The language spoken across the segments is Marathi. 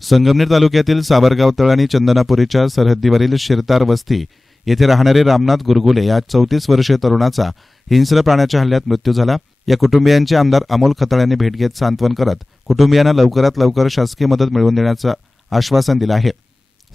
संगमनेर तालुक्यातील साबरगाव तळ आणि चंदनापुरीच्या सरहद्दीवरील शिरतार वस्ती येथे राहणारे रामनाथ गुरगुले या चौतीस वर्षीय तरुणाचा हिंस्र प्राण्याच्या हल्ल्यात मृत्यू झाला. या कुटुंबियांचे आमदार अमोल खताळ यांनी भेट घेत सांत्वन करत कुटुंबियांना लवकरात लवकर शासकीय मदत मिळवून देण्याचं आश्वासन दिलं आहे.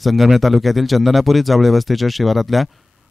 संगमनेर तालुक्यातील चंदनापुरी जावळे वस्तीच्या शिवारातल्या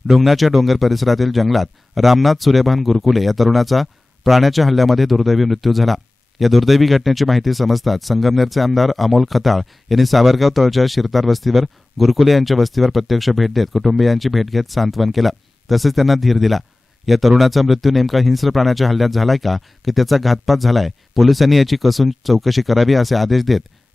डोंगणाच्या डोंगर परिसरातील जंगलात रामनाथ सूर्यभान गुरकुले या तरुणाचा प्राण्याच्या हल्ल्यामध्ये दुर्दैवी मृत्यू झाला. या दुर्दैवी घटनेची माहिती समजताच संगमनेरचे आमदार अमोल खताळ यांनी सावरगाव तळच्या शिरतार वस्तीवर गुरुकुले यांच्या वस्तीवर प्रत्यक्ष भेट देत कुटुंबियांची भेट घेत सांत्वन केलं. तसेच त्यांना धीर दिला. या तरुणाचा मृत्यू नेमका हिंस्र प्राण्याच्या हल्ल्यात झालाय का? की त्याचा घातपात झालाय? पोलिसांनी याची कसून चौकशी करावी असे आदेश देत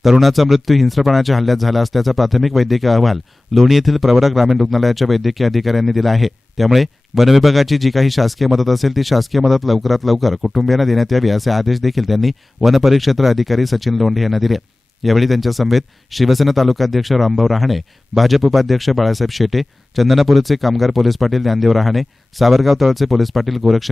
तरुणाचा मृत्यू हिंस्रपणाच्या हल्ल्यात झाला असल्याचा प्राथमिक वैद्यकीय अहवाल लोणी येथील प्रवरा ग्रामीण रुग्णालयाच्या वैद्यकीय अधिकाऱ्यांनी दिला आहे. त्यामुळे वनविभागाची जी काही शासकीय मदत असेल ती शासकीय मदत लवकरात लवकर कुटुंबियांना देण्यात यावी असे आदेश देखील त्यांनी वनपरिक्षेत्र अधिकारी सचिन लोंढे यांना दिले. यावेळी त्यांच्या समवेत शिवसेना तालुकाध्यक्ष रामभाऊ रहाणे भाजप उपाध्यक्ष बाळासाहेब शेटे चंदनापुरीचे कामगार पोलीस पाटील ज्ञानदेव रहाणे सावरगाव तळचे पोलीस पाटील गोरक्ष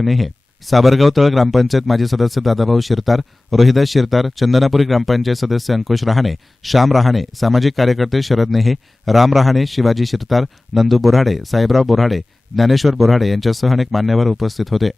नेहे साबरगाव तळ ग्रामपंचायत माजी सदस्य दादाभाऊ शिरतार रोहिदास शिरतार चंदनापुरी ग्रामपंचायत सदस्य अंकुश रहाणे श्याम रहाणे सामाजिक कार्यकर्ते शरद नेहे राम रहाणे शिवाजी शिरतार नंदू बोराडे साहेबराव बोराडे ज्ञानेश्वर बोराडे यांच्यासह अनेक मान्यवर उपस्थित होते.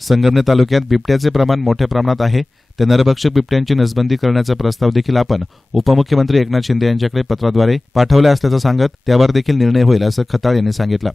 संगमनेर तालुक्यात बिबट्याचे प्रमाण मोठ्या प्रमाणात आहे. त्या नरभक्षक बिबट्यांची नसबंदी करण्याचा प्रस्ताव देखील आपण उपमुख्यमंत्री एकनाथ शिंदे यांच्याकडे पत्राद्वारे पाठवला असल्याचं सांगत त्यावर देखील निर्णय होईल असं खताळ यांनी सांगितलं.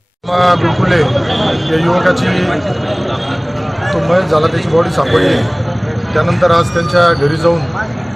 मा मयत झाला त्याची बॉडी सापडली त्यानंतर आज त्यांच्या घरी जाऊन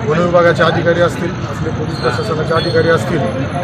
वन विभागाचे अधिकारी असतील असले पोलीस प्रशासनाचे अधिकारी असतील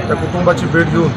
त्या कुटुंबाची भेट घेऊन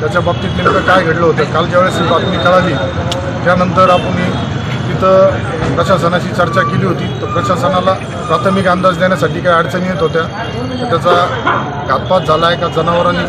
त्याच्या बाबतीत नेमकं काय घडलं होतं काल ज्यावेळेस ही बातमी कळाली त्यानंतर आपण तिथं प्रशासनाशी चर्चा केली होती. तर प्रशासनाला प्राथमिक अंदाज देण्यासाठी काही अडचणी येत होत्या. तर त्याचा घातपात झाला आहे का जनावरांनी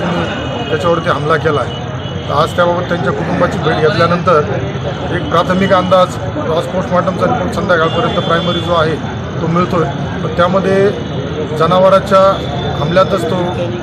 त्याच्यावरती हमला केला आहे. आज त्याबाबत त्यांच्या कुटुंबाची भेट घेतल्यानंतर एक प्राथमिक अंदाज आज पोस्टमॉर्टमचा रिपोर्ट संध्याकाळपर्यंत प्रायमरी जो आहे तो मिळतो आहे पण त्यामध्ये जनावराच्या हमल्यातच तो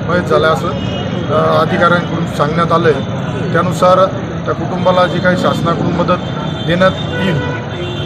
मयत झाला असं अधिकाऱ्यांकडून सांगण्यात आलं आहे त्यानुसार त्या कुटुंबाला जी काही शासनाकडून मदत देण्यात येईल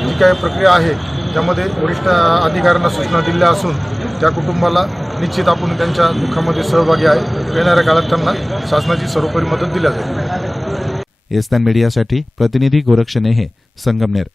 जी काही प्रक्रिया आहे त्यामध्ये वरिष्ठ अधिकाऱ्यांना सूचना दिल्या असून त्या कुटुंबाला निश्चित आपण त्यांच्या दुःखामध्ये सहभागी आहे. येणाऱ्या काळात त्यांना शासनाची सर्वोपरी मदत दिल्या जाईल. एस्तान मीडियासाठी प्रतिनिधी गोरक्षणे हे संगमनेर